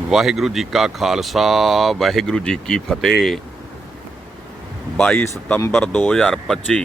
ਵਾਹਿਗੁਰੂ ਜੀ ਕਾ ਖਾਲਸਾ, ਵਾਹਿਗੁਰੂ ਜੀ ਕੀ ਫਤਿਹ। 22 ਸਤੰਬਰ 2025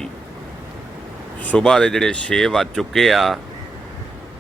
ਸਵੇਰ ਦੇ ਜਿਹੜੇ 6 ਵੱਜ ਚੁੱਕੇ ਆ,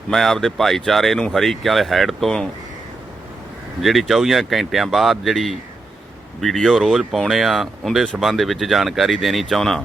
ਮੈਂ ਆਪਦੇ ਭਾਈਚਾਰੇ ਨੂੰ ਹਰੀਕੇ ਵਾਲੇ ਹੈਡ ਤੋਂ ਜਿਹੜੀ 24 ਘੰਟਿਆਂ ਬਾਅਦ ਜਿਹੜੀ ਵੀਡੀਓ ਰੋਜ਼ ਪਾਉਣੇ ਆ, ਉਹਦੇ ਸਬੰਧ ਦੇ ਵਿੱਚ ਜਾਣਕਾਰੀ ਦੇਣੀ ਚਾਹੁੰਦਾ।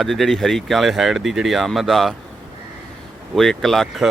ਅੱਜ ਜਿਹੜੀ ਹਰੀਕੇ ਵਾਲੇ ਹੈਡ ਦੀ ਜਿਹੜੀ ਆਮਦ ਆ, ਉਹ 1 ਲੱਖ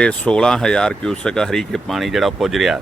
ਤੇ 16000 ਕਿਊਸਕ ਹਰੀਕੇ ਪਾਣੀ ਜਿਹੜਾ ਪੁੱਜ ਰਿਹਾ।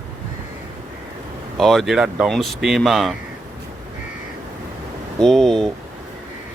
ਔਰ ਜਿਹੜਾ ਡਾਊਨ ਸਟ੍ਰੀਮ ਆ, ਉਹ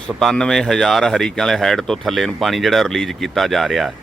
97000 ਹਰੀਕੇ ਵਾਲੇ ਹੈਡ ਤੋਂ ਥੱਲੇ ਨੂੰ ਪਾਣੀ ਜਿਹੜਾ ਰਿਲੀਜ਼ ਕੀਤਾ ਜਾ ਰਿਹਾ। ਹੈ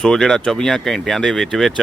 ਸੋ ਜਿਹੜਾ 24 ਘੰਟਿਆਂ ਦੇ ਵਿੱਚ ਵਿੱਚ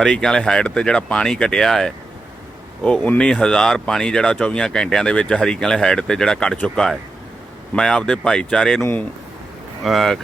ਹਰੀਕੇ ਵਾਲੇ ਹੈਡ ਤੇ ਜਿਹੜਾ ਪਾਣੀ ਘਟਿਆ ਹੈ, ਉਹ 19000 ਪਾਣੀ ਜਿਹੜਾ 24 ਘੰਟਿਆਂ ਦੇ ਵਿੱਚ ਹਰੀਕੇ ਵਾਲੇ ਹੈਡ ਤੇ ਜਿਹੜਾ ਕੱਢ ਚੁੱਕਾ ਹੈ। ਮੈਂ ਆਪਦੇ ਭਾਈਚਾਰੇ ਨੂੰ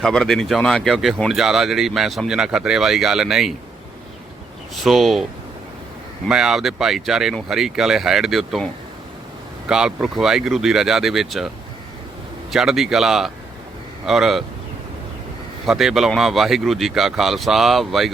ਖਬਰ ਦੇਣੀ ਚਾਹੁੰਦਾ ਕਿਉਂਕਿ ਹੁਣ ਜ਼ਿਆਦਾ ਜਿਹੜੀ ਮੈਂ ਸਮਝਣਾ ਖਤਰੇ ਵਾਲੀ ਗੱਲ ਨਹੀਂ। ਸੋ ਮੈਂ ਆਪਦੇ ਭਾਈਚਾਰੇ ਨੂੰ ਹਰੀਕੇ ਵਾਲੇ ਹੈਡ ਦੇ ਉੱਤੋਂ ਕਾਲਪੁਰਖ ਵਾਹਿਗੁਰੂ ਦੀ ਰਜਾ ਦੇ ਵਿੱਚ ਚੜ੍ਹਦੀ ਕਲਾ ਔਰ ਫਤਿਹ ਬੁਲਾਉਣਾ ਵਾਹਿਗੁਰੂ ਜੀ ਕਾ ਖਾਲਸਾ, ਵਾਹਿਗੁਰੂ